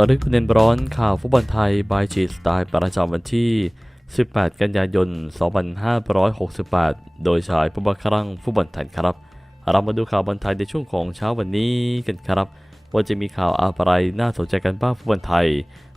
จอลึกประเด็นร้อนข่าวฟุตบอลไทยบายจีสไตล์ประจำวันที่ 18 กันยายน 2568 โดยชายผู้บังคับฟุตบอลไทยครับ เรามาดูข่าวบอลไทยในช่วงของเช้าวันนี้กันครับ ว่าจะมีข่าวอะไรน่าสนใจกันบ้างฟุตบอลไทย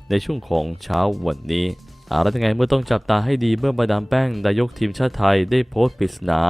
ในช่วงของเช้าวันนี้อะไรยังไงเมื่อต้องจับตาให้ดีเมื่อมาดามแป้งนายกทีมชาติไทยได้โพสต์ปริศนา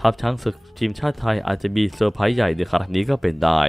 ทัพช้างศึกทีมชาติไทยอาจจะมีเซอร์ไพรส์ใหญ่ในครั้งนี้ก็เป็นได้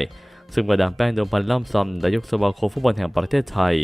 ซึ่งมาดามแป้งโดมพันล่ำซำนายกสมาคมฟุตบอลแห่งประเทศไทย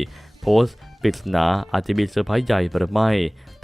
โพสต์ปริศนาอาจจะมีเซอร์ไพรส์ใหญ่หรือไม่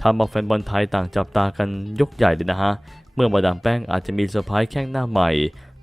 ทำเอาแฟนบอลไทยต่างจับตากันยกใหญ่เลยนะฮะ เมื่อมาดามแป้งอาจจะมีเซอร์ไพรส์แข้งหน้าใหม่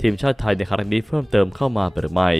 ทีมชาติไทยในครั้งนี้เพิ่มเติมเข้ามาหรือไม่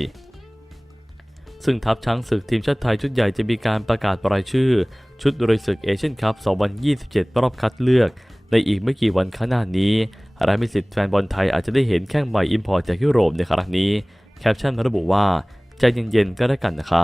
ซึ่งทัพช้างศึกทีมชาติไทยชุดใหญ่จะมีการประกาศรายชื่อ ชุดลุยศึกเอเชียนคัพ 2027 รอบคัดเลือก ในอีกไม่กี่วันข้างหน้านี้และมีสิทธิ์แฟนบอลไทยอาจจะได้เห็นแข้งใหม่อิมพอร์ตจากยุโรปในครั้งนี้ แคปชั่นระบุว่าใจเย็นๆก็ได้กันนะคะ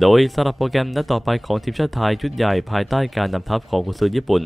โดยสำหรับโปรแกรมนัดต่อไปของทีมชาติไทยชุดใหญ่ภายใต้การนำทัพของกุซือญี่ปุ่น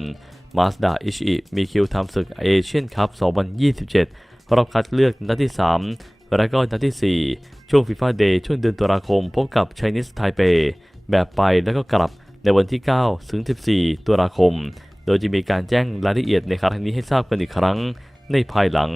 มาสดาอิชิมีคิวทำศึกเอเชียนคัพ 2027 รอบคัดเลือกนัดที่ 3 และก็นัดที่ 4 ช่วงฟีฟ่าเดย์ช่วงเดือนตุลาคม พบกับไชนีสไทเป แบบไปแล้วก็กลับในวันที่ 9 ถึง 14 ตุลาคม โดยจะมีการแจ้งรายละเอียดในครั้งนี้ให้ทราบกันอีกครั้งในภายหลัง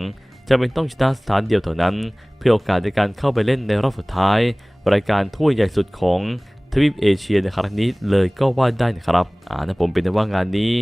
จะเป็นต้องชนะสถานเดียวเท่านั้น เพื่อโอกาสในการเข้าไปเล่นในรอบสุดท้าย รายการถ้วยใหญ่สุดของทวีปเอเชียในครั้งนี้เลยก็ว่าได้นะครับอ่านะผมเป็นแต่ว่างานนี้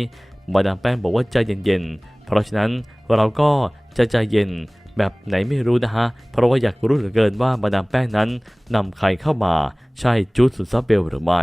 มาดามแป้งบอกว่าใจเย็นๆ เพราะฉะนั้นเราก็จะใจเย็นแบบไหนไม่รู้นะฮะ เพราะว่าอยากรู้เหลือเกินว่ามาดามแป้งนั้นนำใครเข้ามาใช่จูดสุดซับเบลหรือไม่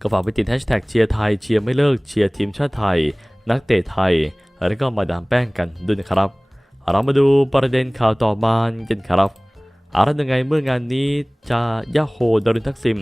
ก็ฝากไปติดแฮชแท็กเชียร์ไทยเชียร์ไม่เลิกเชียร์ทีมชาติไทย นักเตะไทย แล้วก็มาดามแป้งกันด้วยนะครับ เรามาดูประเด็นข่าวต่อมากันครับอะไรยังไงเมื่องานนี้จะยาโฮดารินทักซิม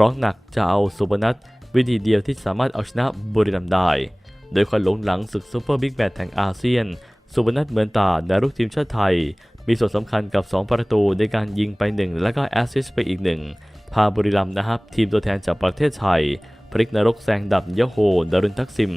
ร้องหนักจะเอาสุพนัทวิธีเดียวที่สามารถเอาชนะบุรีรัมย์ได้ โดยคนหลงหลังศึกซูเปอร์บิ๊กแมตช์แห่งอาเซียน สุพนัทเหมือนตาในลูกทีมชาติไทย มีส่วนสำคัญกับ 2 ประตูในการยิงไป 1 และก็แอสซิสต์ไปอีก 1 พาบุรีรัมย์นะครับ ทีมตัวแทนจากประเทศไทยพลิกนรกแซงดับยาโฮดารุนทักซิม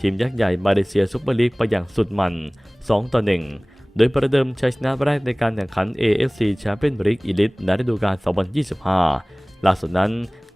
ทีมยักษ์ใหญ่มาเลเซียซุปเปอร์ลีกไปอย่างสุดมัน 2 ต่อ 1 โดยประเดิมชัยชนะแรกในการแข่งขัน AFC Champions League Elite ในฤดูกาล 2025 ล่าสุดนั้น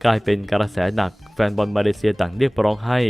กลายเป็นกระแสหนักแฟนบอลมาเลเซียต่างเรียกร้องให้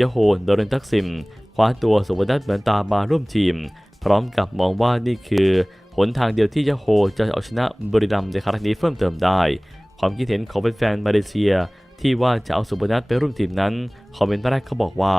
ยาโฮนดารุนทักซิม คว้าตัวสุวรรณเหมือนตามาร่วมทีม พร้อมกับมองว่านี่คือหนทางเดียวที่ยาโฮจะเอาชนะบรีรัมในครั้งนี้เพิ่มเติมได้ ความคิดเห็นของแฟนๆมาเลเซีย ที่ว่าจะเอาสุบนัทไปร่วมทีมนั้น คอมเมนต์แรกเขาบอกว่า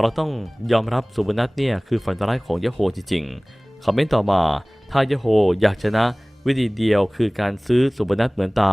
เราต้องยอมรับสุบนัทเนี่ยคือฝันร้ายของยโฮจริงๆคอมเมนต์ต่อมา ถ้ายโฮอยากชนะวิธีเดียวคือการซื้อสุบนัทเหมือนตา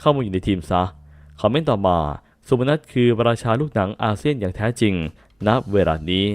เข้ามาอยู่ในทีมซะคอมเมนต์ต่อมา สุบนัทคือราชาลูกหนังอาเซียนอย่างแท้จริงณเวลานี้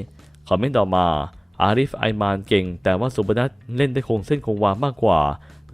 คอมเมนต์ต่อมาอาริฟไอมานเก่ง แต่ว่าสุบนัทเล่นได้คงเส้นคงวามากกว่า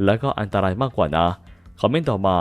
และก็อันตรายมากกว่านะคอมเมนต์ต่อมา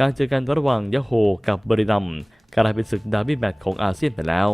การเจอกันระหว่างยะโฮกับบริรัมกลายเป็นศึกดาร์บี้แมตช์ของอาเซียนไปแล้ว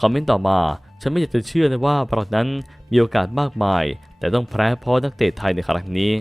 คอมเมนต์ต่อมา ฉันไม่อยากจะเชื่อเลยว่าเรานั้นมีโอกาสมากมาย แต่ต้องแพ้เพราะนักเตะไทยในครั้งนี้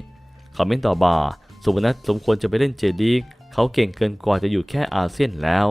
คอมเมนต์ต่อมา สุวรรณสมควรจะไปเล่นเจลีกเขาเก่งเกินกว่าจะอยู่แค่อาเซียนแล้ว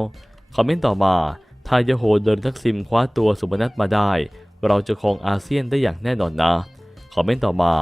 คอมเมนต์ต่อมาถ้ายโฮเดินทักซิมคว้าตัวสุวรรณมาได้ เราจะครองอาเซียนได้อย่างแน่นอนนะ คอมเมนต์ต่อมา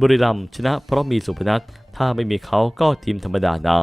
บุรีรัมย์ชนะเพราะมีสุพนัทถ้าไม่มีเขาก็ทีมธรรมดานะ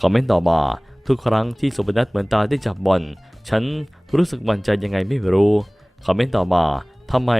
คอมเมนต์ต่อมา ทุกครั้งที่สุพนัทเหมือนตาได้จับบอลฉัน รู้สึกมั่นใจยังไงไม่รู้คอมเมนต์ต่อมาทำไม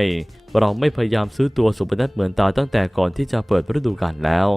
เราไม่พยายามซื้อตัวสุพนัทเหมือนตาตั้งแต่ก่อนที่จะเปิดฤดูกาลแล้ว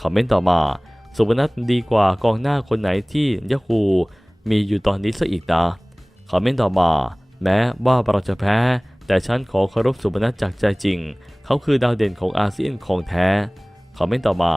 คอมเมนต์ต่อมา สุพนัทดีกว่ากองหน้าคนไหนที่ยะคูมีอยู่ตอนนี้ซะอีกนะคอมเมนต์ต่อมา แม้ว่าเราจะแพ้ แต่ฉันขอเคารพสุพนัทจากใจจริง เขาคือดาวเด่นของอาเซียนของแท้คอมเมนต์ต่อมา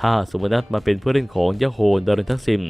ถ้าสุพนัทมาเป็นผู้เล่นของยะโฮดารุนทักซิม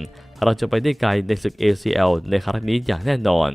เราจะไปได้ไกลในศึก ACL ในครั้งนี้อย่างแน่นอน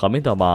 คอมเมนต์ต่อมา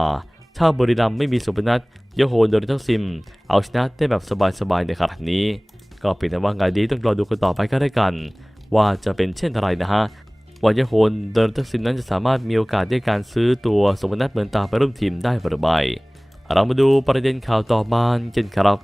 ถ้าบุรีรัมไม่มีสุพนัทยโฮดรุนทัซิม เอาชนะได้แบบสบายๆในครั้งนี้ ก็เป็นแต่ว่างานนี้ต้องรอดูกันต่อไปก็ได้กัน ว่าจะเป็นเช่นไรนะฮะวายโฮนเดินทักษิณนั้นจะสามารถมีโอกาสได้การซื้อตัวสมนัตเหมือนตาไปร่วมทีมได้หรือไม่เรามาดูประเด็นข่าวต่อมากันครับ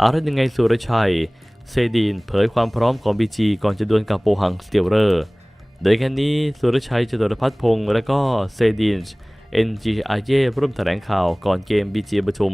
อะไรยังไงสุรชัย เซดีนเผยความพร้อมของ BG ก่อนจะดวลกับโปหังสเตียเรอร์ โดยแค่นี้สุรชัยจตุรพัฒน์พงศ์และก็เซดีน NGIJ ร่วมแถลงข่าวก่อนเกม BG ประชุม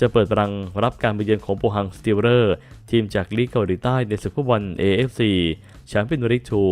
จะเปิดรังรับการไปเยือนของโปหังสตียเรอร์ ทีมจากลีกเกาหลีใต้ในศึกฟุตบอล AFC แชมเปี้ยนลีกทู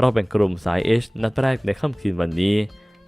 รอบแบ่งกลุ่มสาย H นัดแรกในค่ำคืนวันนี้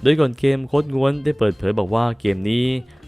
โดยก่อนเกมโค้ดง้วนได้เปิดเผยบอกว่าเกมนี้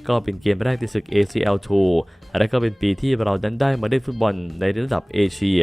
ก็เป็นเกมแรกในศึก ACL 2 และก็เป็นปีที่เรานั้นได้มาเล่นฟุตบอลในระดับเอเชีย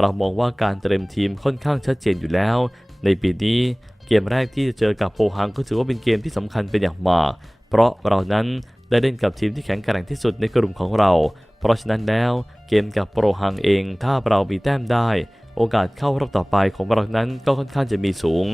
เรามองว่าการเตรียมทีมค่อนข้างชัดเจนอยู่แล้ว ในปีนี้เกมแรกที่จะเจอกับโปฮังก็ถือว่าเป็นเกมที่สำคัญเป็นอย่างมาก เพราะเรานั้นได้เล่นกับทีมที่แข็งแกร่งที่สุดในกลุ่มของเรา เพราะฉะนั้นแล้วเกมกับโปรฮังเองถ้าเรามีแต้มได้ โอกาสเข้ารอบต่อไปของเรานั้นก็ค่อนข้างจะมีสูง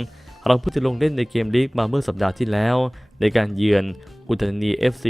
เราพิ่งจะลงเล่นในเกมลีกมาเมื่อสัปดาห์ที่แล้ว ในการเยือนอุตรนี FC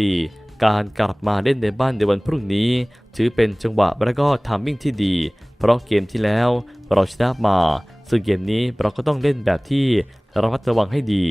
การกลับมาเล่นในบ้านในวันพรุ่งนี้ ถือเป็นจังหวะและก็ทามมิ่งที่ดี เพราะเกมที่แล้วเราชนะมา ซึ่งเกมนี้เราก็ต้องเล่นแบบที่ระมัดระวังให้ดี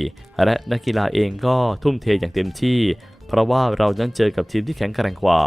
และนักกีฬาเองก็ทุ่มเทอย่างเต็มที่ เพราะว่าเรานั้นเจอกับทีมที่แข็งแกร่งกว่า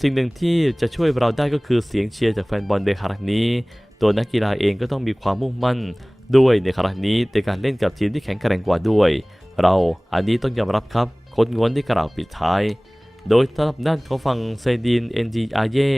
สิ่งหนึ่งที่จะช่วยเราได้ก็คือเสียงเชียร์จากแฟนบอลในครั้งนี้ ตัวนักกีฬาเองก็ต้องมีความมุ่งมั่นด้วยในครั้งนี้ในการเล่นกับทีมที่แข็งแกร่งกว่าด้วย เราอันนี้ต้องยอมรับครับโค้ชง้วนได้กล่าวปิดท้าย โดยสำหรับด้านของฝั่งเซดินเอ็นจีอาเย่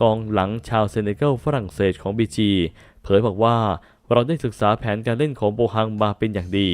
กองหลังชาวเซเนกัลฝรั่งเศสของบีจีเผยบอกว่าเราได้ศึกษาแผนการเล่นของโบฮังมาเป็นอย่างดี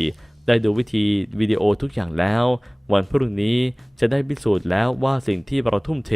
ได้ดูวิธีวิดีโอทุกอย่างแล้ว วันพรุ่งนี้จะได้พิสูจน์แล้วว่าสิ่งที่เราทุ่มเท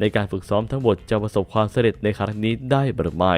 ในการฝึกซ้อมทั้งหมดจะประสบความสำเร็จในครั้งนี้ได้หรือไม่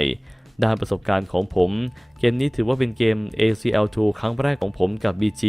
ด้านประสบการณ์ของผม เกมนี้ถือว่าเป็นเกม ACL 2 ครั้งแรกของผมกับ BG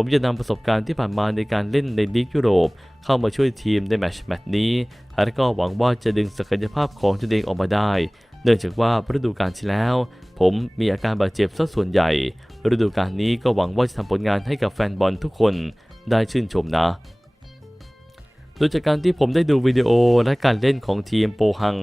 ผมจะนำประสบการณ์ที่ผ่านมาในการเล่นในลีกยุโรป เข้ามาช่วยทีมในแมตช์แมตช์นี้ และก็หวังว่าจะดึงศักยภาพของตัวเองออกมาได้ เนื่องจากว่าฤดูกาลที่แล้ว ผมมีอาการบาดเจ็บซะส่วนใหญ่ ฤดูกาลนี้ก็หวังว่าจะทำผลงานให้กับแฟนบอลทุกคนได้ชื่นชมนะ โดยจากการที่ผมได้ดูวิดีโอและการเล่นของทีมโปฮัง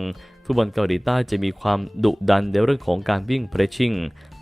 ฟุตบอลเกาหลีใต้จะมีความดุดันในเรื่องของการวิ่งเพรสชิ่ง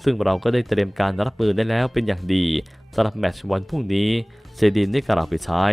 ซึ่งเราก็ได้เตรียมการรับมือได้แล้วเป็นอย่างดีสำหรับแมตช์วันพรุ่งนี้เซดินได้กล่าวไปใช้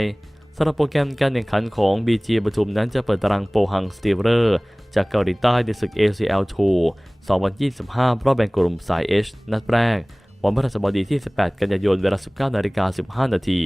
สำหรับโปรแกรมการแข่งขันของ BG ปทุมนั้นจะเปิดตารางโปฮังสตีเวอร์จากเกาหลีใต้ในศึก ACL 2 2025รอบแบ่งกลุ่มสาย H นัดแรก วันพฤหัสบดีที่ 18 กันยายนเวลา 19นาฬิกา15 นาที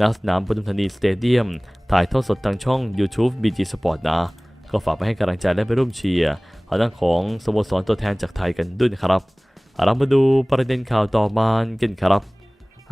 ณสนามปทุมธานีสเตเดียม ถ่ายทอดสดทางช่อง YouTube BG Sport นะ ก็ฝากไปให้กำลังใจและไปร่วมเชียร์ทางด้านของสโมสรตัวแทนจากไทยกันด้วยนะครับเรามาดูประเด็นข่าวต่อมากันครับ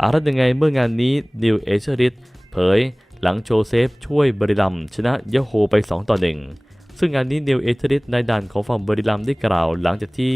อารัตยังไงเมื่องานนี้นิวเอเชอริสเผยหลังโจเซฟช่วยบริลัมชนะยะโฮไป 2 ต่อ 1 ซึ่งงานนี้นิวเอเชอริสในด่านของฝั่งบริลัมได้กล่าว หลังจากที่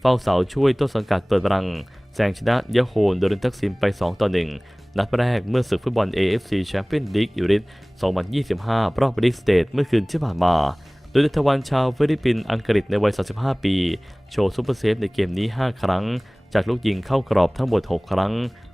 เฝ้าเสาช่วยต้นสังกัดเปิดรัง แซงชนะยะโฮนโดยเรนทักซิมไป 2 ต่อ 1 นัดแรกเมื่อศึกฟุตบอล AFC Champions League ยูริส2025 รอบลีกสเตทเมื่อคืนที่ผ่านมาโดยเดทวันชาวฟิลิปปินส์อังกฤษในวัย 35 ปี โชว์ซูเปอร์เซฟในเกมนี้ 5 ครั้ง จากลูกยิงเข้ากรอบทั้งหมด 6 ครั้ง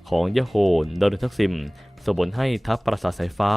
ของยะโฮโดยทักซิมส่งผลให้ทัพปราสาทสายฟ้า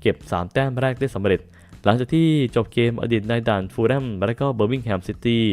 เก็บ 3 แต้มแรกได้สำเร็จ หลังจากที่จบเกมอดีตนายด่านฟูลแลมและก็เบอร์มิงแฮมซิตี้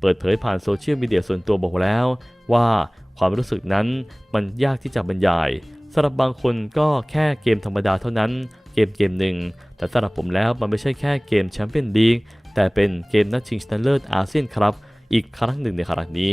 เปิดเผยผ่านโซเชียลมีเดียส่วนตัวบอกแล้ว ว่าความรู้สึกนั้นมันยากที่จะบรรยายสำหรับบางคนก็แค่เกมธรรมดาเท่านั้นเกมเกมหนึ่ง แต่สำหรับผมแล้วมันไม่ใช่แค่เกมแชมเปี้ยนลีกแต่เป็นเกมนัดชิงชนะเลิศอาเซียนครับ อีกครั้งหนึ่งในครั้งนี้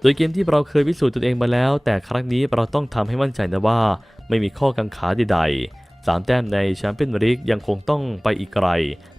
โดยเกมที่เราเคยพิสูจน์ตัวเองมาแล้ว แต่ครั้งนี้เราต้องทำให้มั่นใจนะว่า ไม่มีข้อกังขาใดๆสามแต้มในแชมเปี้ยนลีกยังคงต้องไปอีกไกล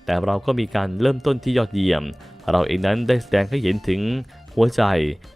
แต่เราก็มีการเริ่มต้นที่ยอดเยี่ยม เราเองนั้นได้แสดงให้เห็นถึง หัวใจ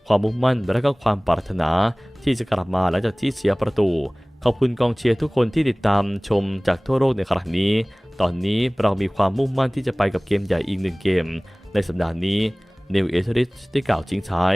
ความมุ่งมั่นและก็ความปรารถนาที่จะกลับมาหลังจากที่เสียประตู ขอบคุณกองเชียร์ทุกคนที่ติดตามชมจากทั่วโลกในครั้งนี้ ตอนนี้เรามีความมุ่งมั่นที่จะไปกับเกมใหญ่อีกหนึ่งเกม ในสัปดาห์นี้นิวเอเทอริสได้กล่าวทิ้งท้าย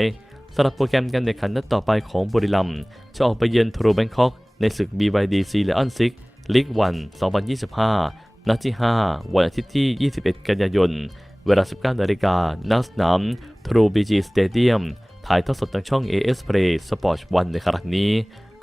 สำหรับโปรแกรมการแข่งขันนัดต่อไปของบุรีรัมย์จะออกไปเยือนทรูแบงคอกในศึก BYD-C และออนซิกลีกวัน 2025 นัดที่ 5 วันอาทิตย์ที่ 21 กันยายน เวลา 19 นาฬิกาณสนาม True BG Stadium ถ่ายทอดสดทางช่อง AS Play Sport 1ในครั้งนี้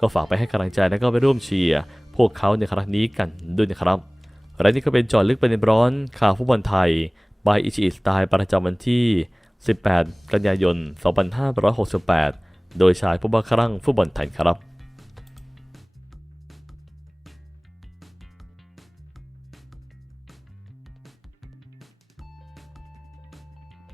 ก็ฝากไปให้กำลังใจและก็ไปร่วมเชียร์พวกเขาในครั้งนี้กันด้วยนะครับและนี่ก็เป็นจอดลึกประเด็นร้อนข่าวฟุตบอลไทยบายอิชิสไตล์ประจำวันที่ 18 กันยายน 2568 โดยชายผู้บ้าคลั่งฟุตบอลไทยครับ